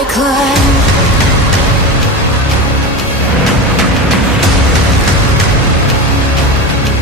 I climb.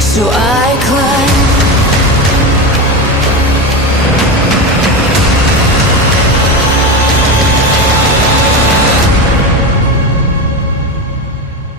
So I climb.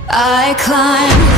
I climb.